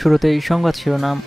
শুরুতেই সংবাদ শিরোনাম।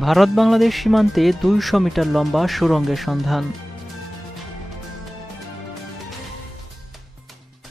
ভারত বাংলাদেশ সীমান্তে দুইশো মিটার লম্বা সুরঙ্গের সন্ধান।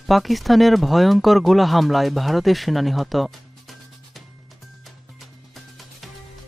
পাকিস্তানের ভয়ঙ্কর গোলা হামলায় ভারতের সেনা নিহত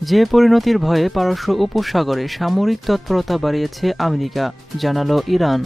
যে পরিণতির ভয়ে পারস্য উপসাগরে সামরিক তৎপরতা বাড়িয়েছে আমেরিকা, জানালো ইরান।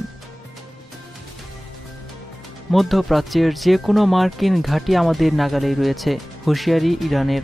মধ্যপ্রাচ্যের যে কোনো মার্কিন ঘাঁটি আমাদের নাগালেই রয়েছে, হুঁশিয়ারি ইরানের।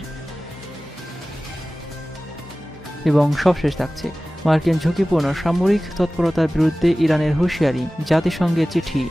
এবং সবশেষ থাকছে, মার্কিন ঝুঁকিপূর্ণ সামরিক তৎপরতার বিরুদ্ধে ইরানের হুঁশিয়ারি জাতিসংঘে চিঠি।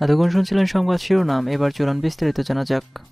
এতক্ষণ শুনছিলেন সংবাদ শিরোনাম, এবার চলুন বিস্তারিত জানা যাক।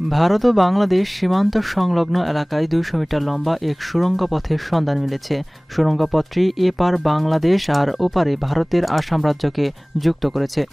ভারত ও বাংলাদেশ সীমান্ত সংলগ্ন এলাকায় দুইশো মিটার লম্বা এক সুড়ঙ্গ পথের সন্ধান মিলেছে। সুড়ঙ্গ পথটি এপার বাংলাদেশ আর ওপারে ভারতের আসাম রাজ্যকে যুক্ত করেছে।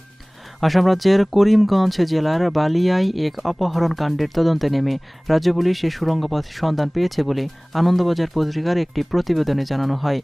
আসাম রাজ্যের করিমগঞ্জ জেলার বালিয়ায় এক অপহরণ কাণ্ডের তদন্তে নেমে রাজ্য পুলিশ সুড়ঙ্গ পথের সন্ধান পেয়েছে বলে আনন্দবাজার পত্রিকার একটি প্রতিবেদনে জানানো হয়।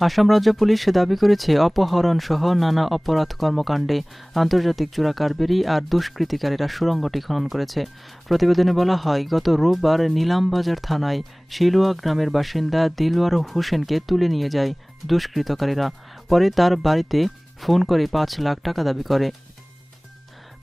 আসাম রাজ্য পুলিশ দাবি করেছে অপহরণ সহ নানা অপরাধ কর্মকাণ্ডে আন্তর্জাতিক চোরা কারবেরি আর দুষ্কৃতিকারীরা সুড়ঙ্গটি খনন করেছে। প্রতিবেদনে বলা হয়, গত রোববার নিলামবাজার থানায় শিলুয়া গ্রামের বাসিন্দা দিলওয়ার হোসেনকে তুলে নিয়ে যায় দুষ্কৃতকারীরা। পরে তার বাড়িতে ফোন করে পাঁচ লাখ টাকা দাবি করে।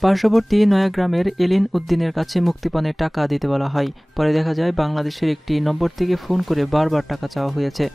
পার্শ্ববর্তী নয়াগ্রামের এলিন উদ্দিনের কাছে মুক্তিপণের টাকা দিতে বলা হয়। পরে দেখা যায়, বাংলাদেশের একটি নম্বর থেকে ফোন করে বারবার টাকা চাওয়া হয়েছে।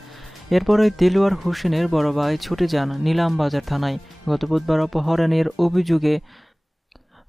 এরপরে দিলওয়ার হোসেনের বড় ভাই ছুটে যান নিলামবাজার থানায়। গত বুধবার অপহরণের অভিযোগে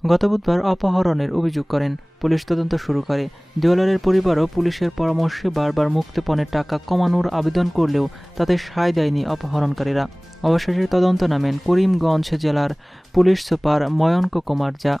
গত বুধবার অপহরণের অভিযোগ করেন। পুলিশ তদন্ত শুরু করে। দেওয়ালারের পরিবারও পুলিশের পরামর্শে বারবার মুক্তিপণের টাকা কমানোর আবেদন করলেও তাতে সায় দেয়নি অপহরণকারীরা। অবশেষে তদন্ত নামেন করিমগঞ্জ জেলার পুলিশ সুপার ময়ঙ্ক কুমার যা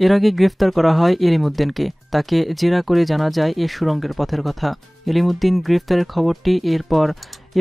এর আগে গ্রেফতার করা হয় এলিমুদ্দিনকে। তাকে জেরা করে জানা যায় এ সুরঙ্গের পথের কথা। এলিমুদ্দিন গ্রেফতারের খবরটি এরপর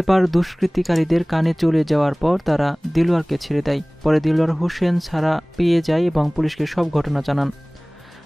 এপার দুষ্কৃতিকারীদের কানে চলে যাওয়ার পর তারা দিলওয়ারকে ছেড়ে দেয়। পরে দিলওয়ার হোসেন ছাড়া পেয়ে যায় এবং পুলিশকে সব ঘটনা জানান।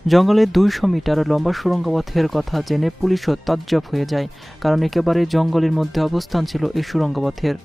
জঙ্গলে দুইশো মিটার লম্বা সুরঙ্গ পথের কথা জেনে পুলিশও তজ্জব হয়ে যায়, কারণ একেবারে জঙ্গলের মধ্যে অবস্থান ছিল এই সুরঙ্গ পথের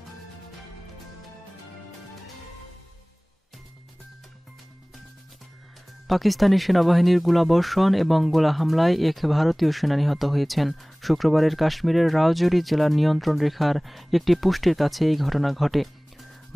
পাকিস্তানি সেনাবাহিনীর গোলাবর্ষণ এবং গোলা হামলায় এক ভারতীয় সেনা নিহত হয়েছেন। শুক্রবারের কাশ্মীরের রাওজৌরি জেলার নিয়ন্ত্রণ রেখার একটি পুষ্টির কাছে এই ঘটনা ঘটে।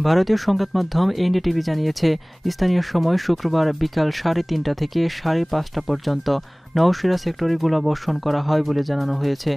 ভারতীয় সংবাদ মাধ্যম এনডিটিভি জানিয়েছে, স্থানীয় সময় শুক্রবার বিকাল সাড়ে তিনটা থেকে সাড়ে পাঁচটা পর্যন্ত নওশিরা সেক্টরে গোলাবর্ষণ করা হয় বলে জানানো হয়েছে।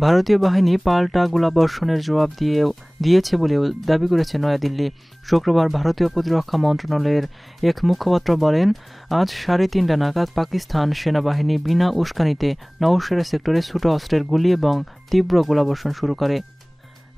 ভারতীয় বাহিনী পাল্টা গোলাবর্ষণের জবাব দিয়েও দিয়েছে বলেও দাবি করেছে নয়াদিল্লি। শুক্রবার ভারতীয় প্রতিরক্ষা মন্ত্রণালয়ের এক মুখপাত্র বলেন, আজ সাড়ে তিনটা নাগাদ পাকিস্তান সেনাবাহিনী বিনা উস্কানিতে নওশেরা সেক্টরে ছোট অস্ত্রের গুলি এবং তীব্র গোলাবর্ষণ শুরু করে।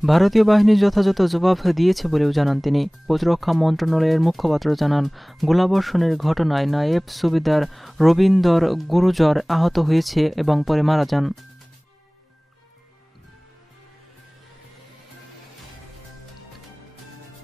ভারতীয় বাহিনী যথাযথ জবাব দিয়েছে বলেও জানান তিনি। প্রতিরক্ষা মন্ত্রণালয়ের মুখপাত্র জানান, গোলাবর্ষণের ঘটনায় নায়েব সুবিদার রবীন্দর গুরুজর আহত হয়েছে এবং পরে মারা যান।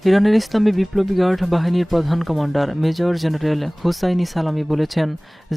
ইরানের ইসলামী বিপ্লবী গার্ড বাহিনীর প্রধান কমান্ডার মেজর জেনারেল হুসাইনি সালামি বলেছেন,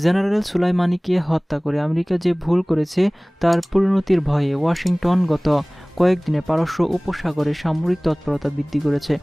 জেনারেল সুলাইমানিকে হত্যা করে আমেরিকা যে ভুল করেছে তার পরিণতির ভয়ে ওয়াশিংটন গত কয়েকদিনে পারস্য উপসাগরে সামরিক তৎপরতা বৃদ্ধি করেছে।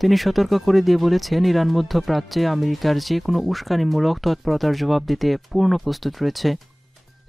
তিনি সতর্ক করে দিয়ে বলেছেন, ইরান মধ্যপ্রাচ্যে আমেরিকার যে কোনো উস্কানিমূলক তৎপরতার জবাব দিতে পূর্ণ প্রস্তুত রয়েছে।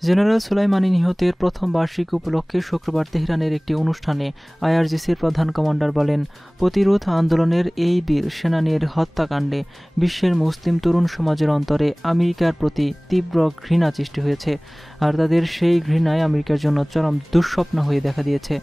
জেনারেল সুলাইমানি নিহতের প্রথম বার্ষিক উপলক্ষে শুক্রবার তেহরানের একটি অনুষ্ঠানে আইআরজিসির প্রধান কমান্ডার বলেন, প্রতিরোধ আন্দোলনের এই বীর সেনানীর হত্যাকাণ্ডে বিশ্বের মুসলিম তরুণ সমাজের অন্তরে আমেরিকার প্রতি তীব্র ঘৃণা সৃষ্টি হয়েছে, আর তাদের সেই ঘৃণায় আমেরিকার জন্য চরম দুঃস্বপ্ন হয়ে দেখা দিয়েছে।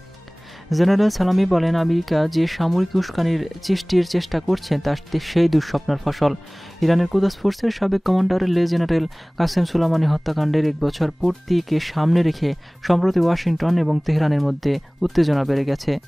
জেনারেল সালামি বলেন আমেরিকা যে সামরিক উস্কানির সৃষ্টির চেষ্টা করছে তা সেই দুঃস্বপ্নের ফসল। ইরানের কুদাস ফোর্সের সাবেক কমান্ডার লে জেনারেল কাসেম সুলামানি হত্যাকাণ্ডের এক বছর পূর্তিকে সামনে রেখে সম্প্রতি ওয়াশিংটন এবং তেহরানের মধ্যে উত্তেজনা বেড়ে গেছে।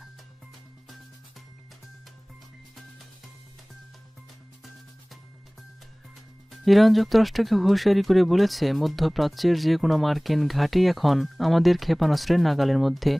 ইরান যুক্তরাষ্ট্রকে হুঁশিয়ারি করে বলেছে, মধ্যপ্রাচ্যের যে কোনো মার্কিন ঘাঁটি এখন আমাদের ক্ষেপণাস্ত্রের নাগালের মধ্যে।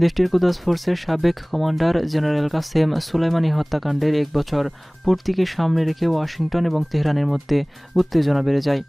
দেশটির কুদাস ফোর্সের সাবেক কমান্ডার জেনারেল কাসেম সুলাইমানি হত্যাকাণ্ডের এক বছর পূর্তিকে সামনে রেখে ওয়াশিংটন এবং তেহরানের মধ্যে উত্তেজনা বেড়ে যায়।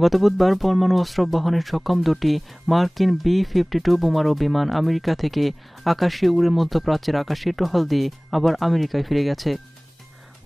গত বুধবার পরমাণু অস্ত্র বহনের সক্ষম দুটি মার্কিন বি ফিফটি টু বোমারো বিমান আমেরিকা থেকে আকাশে উড়ে মধ্যপ্রাচ্যের আকাশে টহল দিয়ে আবার আমেরিকায় ফিরে গেছে।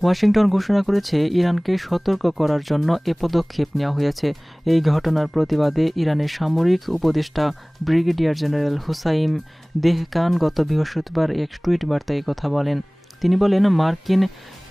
ওয়াশিংটন ঘোষণা করেছে, ইরানকে সতর্ক করার জন্য এ পদক্ষেপ নেওয়া হয়েছে। এই ঘটনার প্রতিবাদে ইরানের সামরিক উপদেষ্টা ব্রিগেডিয়ার জেনারেল হুসাইম দেহকান গত বৃহস্পতিবার এক টুইট বার্তায় কথা বলেন। তিনি বলেন, মার্কিন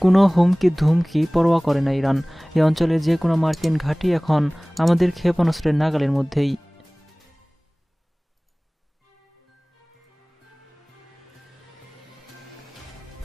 কোনো হুমকি ধুমকি পরোয়া করে না ইরান। এই অঞ্চলে যে কোনো মার্কিন ঘাঁটি এখন আমাদের ক্ষেপণাস্ত্রের নাগালের মধ্যেই।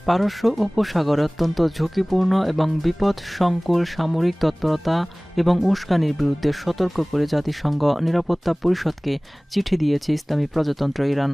পারস্য উপসাগরে অত্যন্ত ঝুঁকিপূর্ণ এবং বিপদ সংকুল সামরিক তৎপরতা এবং উস্কানির বিরুদ্ধে সতর্ক করে জাতিসংঘ নিরাপত্তা পরিষদকে চিঠি দিয়েছে ইসলামী প্রজাতন্ত্র ইরান।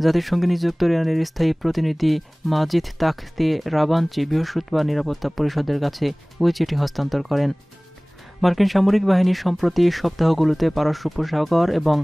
জাতিসংঘে নিযুক্ত ইরানের স্থায়ী প্রতিনিধি মাজিদ তাখতে রাবাঞ্চি বৃহস্পতিবার নিরাপত্তা পরিষদের কাছে ওই চিঠি হস্তান্তর করেন। মার্কিন সামরিক বাহিনী সম্প্রতি সপ্তাহগুলোতে পারস্য উপসাগর এবং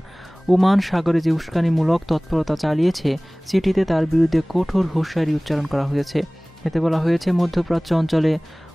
ওমান সাগরে যে উস্কানিমূলক তৎপরতা চালিয়েছে চিঠিতে তার বিরুদ্ধে কঠোর হুঁশিয়ারি উচ্চারণ করা হয়েছে। এতে বলা হয়েছে, মধ্যপ্রাচ্য অঞ্চলে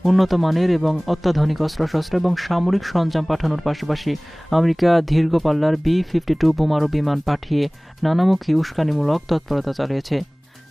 উন্নত মানের এবং অত্যাধুনিক অস্ত্রশস্ত্র এবং সামরিক সরঞ্জাম পাঠানোর পাশাপাশি আমেরিকা দীর্ঘ পাল্লার বি ফিফটি টু বোমারু বিমান পাঠিয়ে নানামুখী উস্কানিমূলক তৎপরতা চালিয়েছে।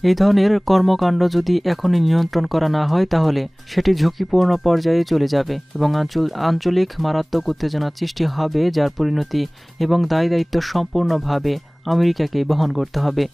এই ধরনের কর্মকাণ্ড যদি এখনই নিয়ন্ত্রণ করা না হয় তাহলে সেটি ঝুঁকিপূর্ণ পর্যায়ে চলে যাবে এবং আঞ্চল, আঞ্চলিক মারাত্মক উত্তেজনার সৃষ্টি হবে যার পরিণতি এবং দায় দায়িত্ব সম্পূর্ণভাবে আমেরিকাকে বহন করতে হবে।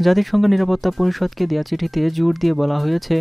জাতিসংঘ নিরাপত্তা পরিষদকে দেওয়া চিঠিতে জোর দিয়ে বলা হয়েছে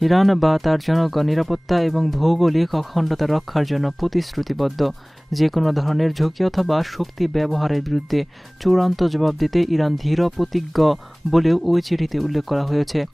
ইরান বা তার জনগণ নিরাপত্তা এবং ভৌগোলিক অখণ্ডতা রক্ষার জন্য প্রতিশ্রুতিবদ্ধ। যে কোনো ধরনের ঝুঁকি অথবা শক্তি ব্যবহারের বিরুদ্ধে চূড়ান্ত জবাব দিতে ইরান ধীর প্রতিজ্ঞ বলেও ওই চিঠিতে উল্লেখ করা হয়েছে।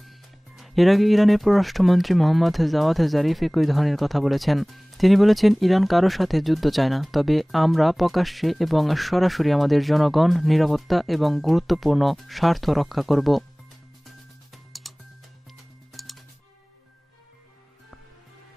এর আগে ইরানের পররাষ্ট্রমন্ত্রী মোহাম্মদ জাওয়াদ জারিফ একই ধরনের কথা বলেছেন। তিনি বলেছেন, ইরান কারও সাথে যুদ্ধ চায় না, তবে আমরা প্রকাশ্যে এবং সরাসরি আমাদের জনগণ, নিরাপত্তা এবং গুরুত্বপূর্ণ স্বার্থ রক্ষা করব।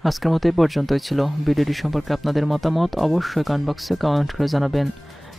আজকের মতো এই পর্যন্তই ছিল। ভিডিওটি সম্পর্কে আপনাদের মতামত অবশ্যই কমেন্ট বক্সে কমেন্ট করে জানাবেন।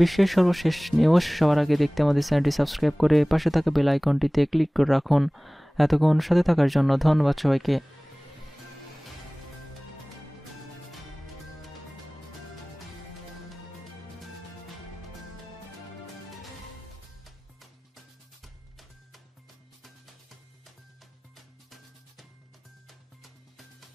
বিশ্বের সর্বশেষ নিউজ সবার আগে দেখতে আমাদের চ্যানেলটি সাবস্ক্রাইব করে পাশে থাকা বেল আইকনটিতে ক্লিক করে রাখুন। এতক্ষণ সাথে থাকার জন্য ধন্যবাদ সবাইকে।